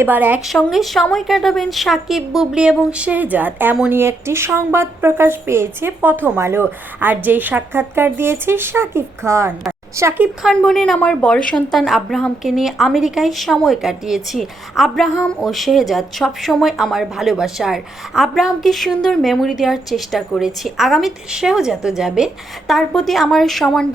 এবার একসঙ্গে সময় কাটাবেন সাকিব, বুবলি এবং শেহজাদ। এমনই একটি সংবাদ প্রকাশ পেয়েছে প্রথম আলো। আর যেই সাক্ষাৎকার দিয়েছে সাকিব খান। সাকিব খান বলেন, আমার বড় সন্তান আব্রাহামকে নিয়ে আমেরিকায় সময় কাটিয়েছি। আব্রাহাম ও শেহজাদ সবসময় আমার ভালোবাসার। আব্রাহামকে সুন্দর মেমোরি দেওয়ার চেষ্টা করেছি। আগামীতে শেহজাদও যাবে। তার প্রতি আমার সমান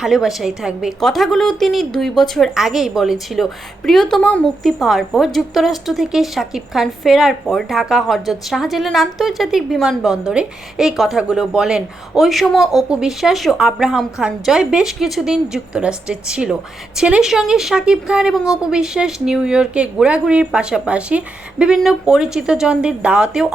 ভালোবাসাই থাকবে। কথাগুলো তিনি দুই বছর আগেই বলেছিল। প্রিয়তমা মুক্তি পাওয়ার পর যুক্তরাষ্ট্র থেকে শাকিব খান ফেরার পর ঢাকা হরজত শাহজালাল আন্তর্জাতিক বিমানবন্দরে এই কথাগুলো বলেন। ওই সময় অপু বিশ্বাস ও আব্রাহাম খান জয় বেশ কিছুদিন যুক্তরাষ্ট্রে ছিল। ছেলের সঙ্গে শাকিব খান এবং অপু বিশ্বাস নিউ ইয়র্কে ঘোরাঘুরির পাশাপাশি বিভিন্ন পরিচিত জনদের দাওয়াতেও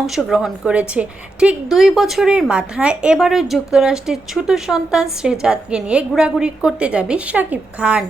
অংশগ্রহণ করেছে। ঠিক দুই বছরের মাথায় এবারও যুক্তরাষ্ট্রের ছোট সন্তান শ্রেজাদকে নিয়ে ঘোরাঘুরি করতে যাবে শাকিব খান।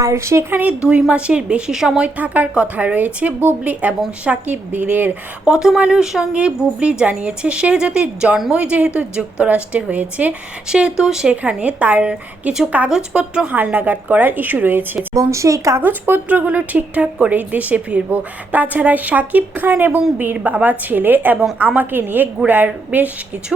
আর সেখানে দুই মাসের বেশি সময় থাকার কথা রয়েছে বুবলি এবং সাকিব বীরের। প্রথম আলোর সঙ্গে বুবলি জানিয়েছে শেহজাদের জন্মই যেহেতু যুক্তরাষ্ট্রে হয়েছে, সেহেতু সেখানে তার কিছু কাগজপত্র হালনাগাদ করার ইস্যু রয়েছে এবং সেই কাগজপত্রগুলো ঠিকঠাক করেই দেশে ফিরবো। তাছাড়া সাকিব খান এবং বীর বাবা ছেলে এবং আমাকে নিয়ে ঘোরার বেশ কিছু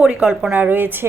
পরিকল্পনা রয়েছে।